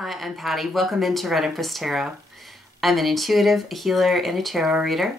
I'm Patty. Welcome into Red Empress Tarot. I'm an intuitive a healer and a tarot reader,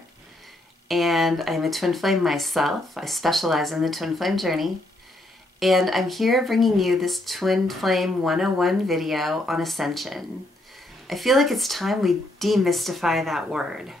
and I'm a twin flame myself. I specialize in the twin flame journey, and I'm here bringing you this twin flame 101 video on ascension. I feel like it's time we demystify that word.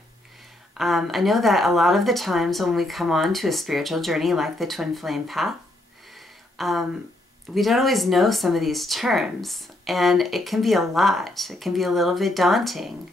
Um, I know that a lot of the times when we come on to a spiritual journey like the twin flame path, um, we don't always know some of these terms, and it can be a lot. It can be a little bit daunting.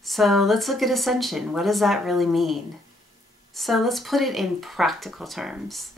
So let's look at ascension. What does that really mean? So let's put it in practical terms.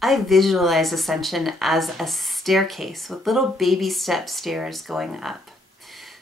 I visualize ascension as a staircase with little baby step stairs going up.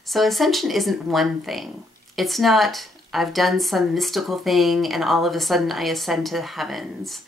So ascension isn't one thing. It's not, I've done some mystical thing and all of a sudden I ascend to the heavens.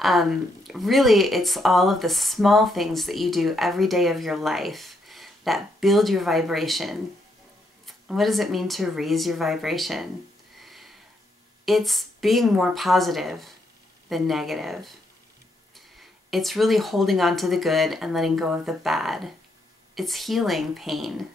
Um, really, it's all of the small things that you do every day of your life that build your vibration. What does it mean to raise your vibration? It's being more positive than negative. It's really holding on to the good and letting go of the bad. It's healing pain.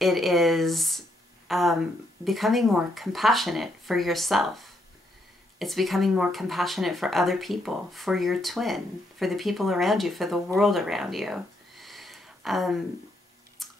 It is um, becoming more compassionate for yourself it's becoming more compassionate for other people, for your twin, for the people around you, for the world around you. Um,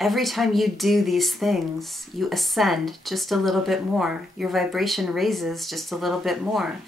every time you do these things, you ascend just a little bit more. Your vibration raises just a little bit more.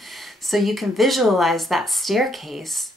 So you can visualize that staircase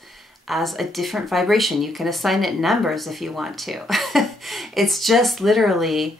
as a different vibration. You can assign it numbers if you want to. it's just literally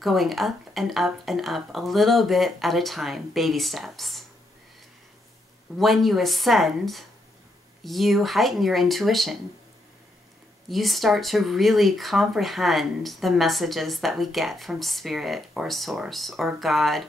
going up and up and up a little bit at a time, baby steps when you ascend, you heighten your intuition. You start to really comprehend the messages that we get from Spirit or Source or God.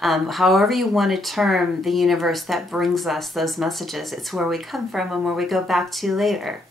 Um, however, you want to term the universe that brings us those messages, it's where we come from and where we go back to later.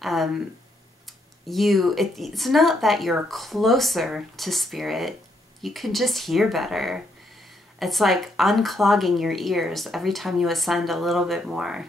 Um, you, it, it's not that you're closer to Spirit, you can just hear better it's like unclogging your ears every time you ascend a little bit more.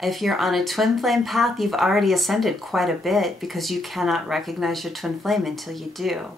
If you're on a twin flame path, you've already ascended quite a bit because you cannot recognize your twin flame until you do.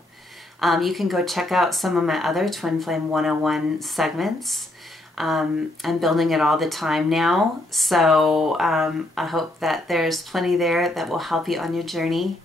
Um, you can go check out some of my other Twin Flame 101 segments. Um, I'm building it all the time now, so um, I hope that there's plenty there that will help you on your journey.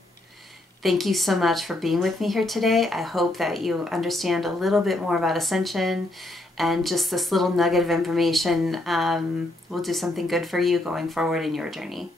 Thank you so much for being with me here today. I hope that you understand a little bit more about Ascension and just this little nugget of information um, will do something good for you going forward in your journey.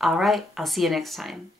All right, I'll see you next time.